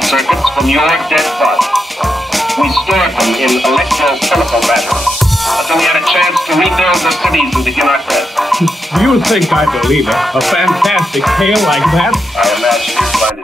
the circuits from your dead body. We stored them in electrochemical batteries until we had a chance to rebuild the cities and begin our quest. You think I believe it? A fantastic tale like that? I imagine you find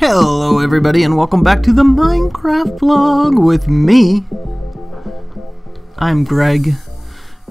Hello, everybody, and welcome back to the Minecraft vlog with me. I'm Greg,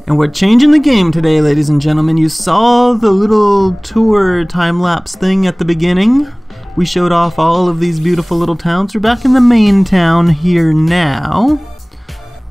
and we're changing the game today, ladies and gentlemen. You saw the little tour time lapse thing at the beginning. We showed off all of these beautiful little towns. We're back in the main town here now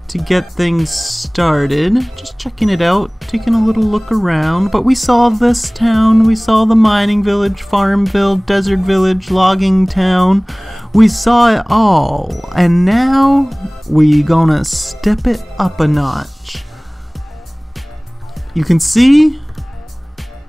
to get things started. Just checking it out, taking a little look around. But we saw this town, we saw the mining village, farmville, desert village, logging town. We saw it all. And now we gonna step it up a notch. You can see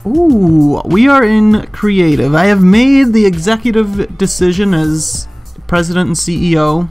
Ooh, we are in creative. I have made the executive decision as president and CEO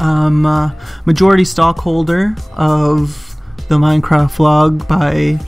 um, uh, majority stockholder of the Minecraft vlog by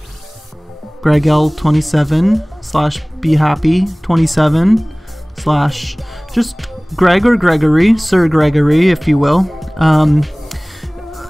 Greg L27 slash Be Happy 27 slash just Greg or Gregory, Sir Gregory, if you will. Um,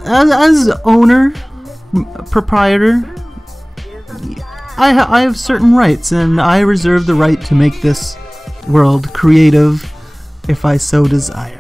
as, as owner, proprietor, I, ha- I have certain rights, and I reserve the right to make this world creative if I so desire.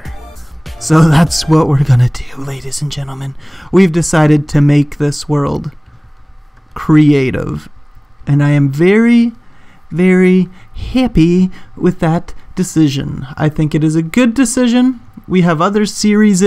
So that's what we're gonna do, ladies and gentlemen. We've decided to make this world creative. And I am very, very happy with that decision. I think it is a good decision. We have other series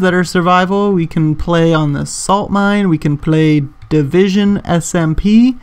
that are survival. We can play on the salt mine, we can play Division SMP,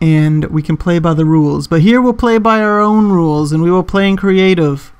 and we can play by the rules. But here we'll play by our own rules and we will play in creative.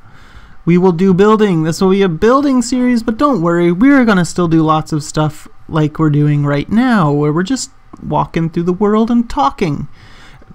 We will do building. This will be a building series, but don't worry, we're going to still do lots of stuff like we're doing right now, where we're just walking through the world and talking.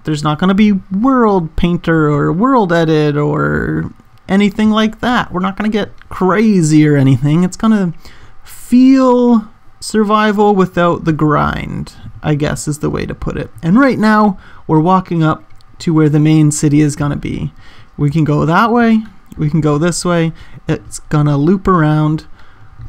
There's not going to be world painter or world edit or anything like that. We're not going to get crazy or anything. It's going to feel survival without the grind, I guess is the way to put it. And right now, we're walking up to where the main city is going to be. We can go that way, we can go this way. It's to loop around,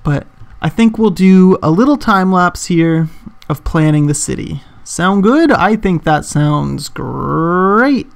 but I think we'll do a little time lapse here of planning the city. Sound good? I think that sounds great.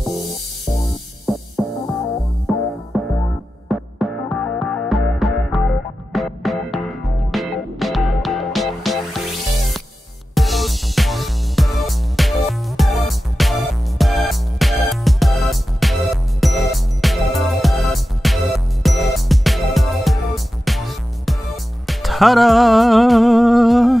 Ta-da!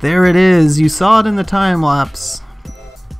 There it is. You saw it in the time lapse.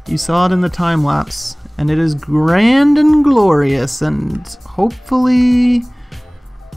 You saw it in the time lapse. and it is grand and glorious and hopefully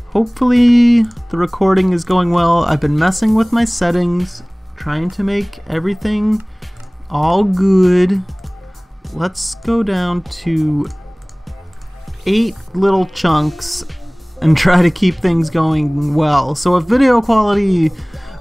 hopefully the recording is going well. I've been messing with my settings, trying to make everything all good. Let's go down to eight little chunks and try to keep things going well. So if video quality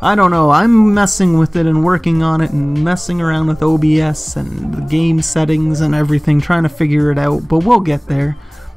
I don't know, I'm messing with it and working on it and messing around with OBS and the game settings and everything, trying to figure it out, but we'll get there.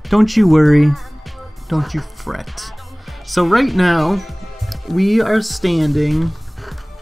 Don't you worry. Don't you fret. So right now, we are standing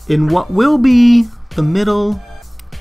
in what will be the middle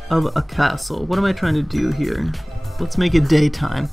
of a castle. What am I trying to do here? Let's make it daytime.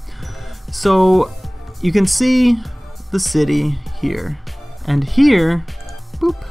So you can see the city here. And here, boop,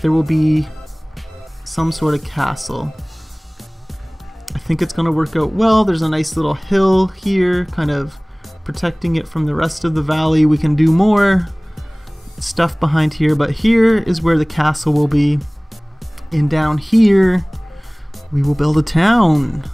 there will be some sort of castle. I think it's going to work out well. There's a nice little hill here, kind of protecting it from the rest of the valley. We can do more stuff behind here, but here is where the castle will be. And down here, we will build a town.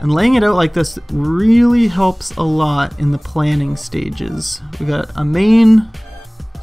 And laying it out like this really helps a lot in the planning stages. We got a main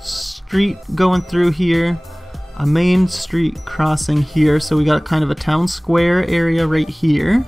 street going through here a main street crossing here. So we got kind of a town square area right here.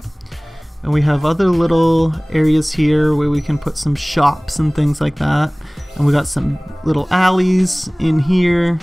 And we have other little areas here where we can put some shops and things like that. And we got some little alleys in here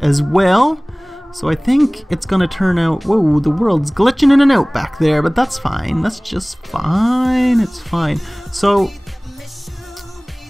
as well. So I think it's gonna turn out, whoa, the world's glitching in and out back there, but that's fine. That's just fine, it's fine. So,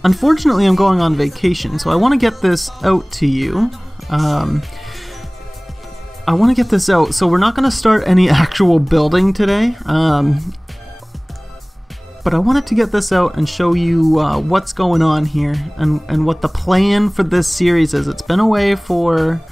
unfortunately I'm going on vacation, so I wanna get this out to you. Um, I want to get this out. So we're not to start any actual building today. Um, but I wanted to get this out and show you uh, what's going on here and, and what the plan for this series is. It's been away for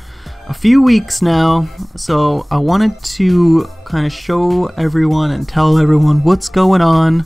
a few weeks now, so I wanted to kind of show everyone and tell everyone what's going on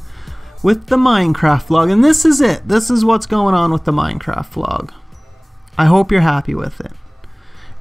with the Minecraft vlog. And this is it. This is what's going on with the Minecraft vlog. I hope you're happy with it.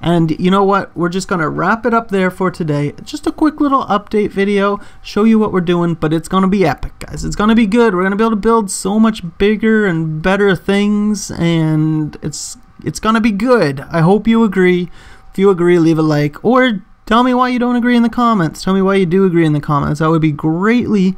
And you know what? We're just going to wrap it up there for today. Just a quick little update video, show you what we're doing, but it's going to be epic, guys. It's going to be good. We're going to be able to build so much bigger and better things, and it's it's going to be good. I hope you agree. If you agree, leave a like, or tell me why you don't agree in the comments. Tell me why you do agree in the comments. That would be greatly,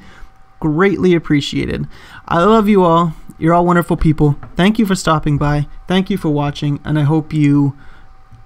greatly appreciated. I love you all. You're all wonderful people. Thank you for stopping by. Thank you for watching, and I hope you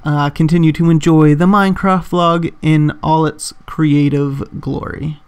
uh, continue to enjoy the Minecraft vlog in all its creative glory.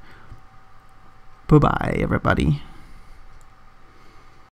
Bye bye, everybody.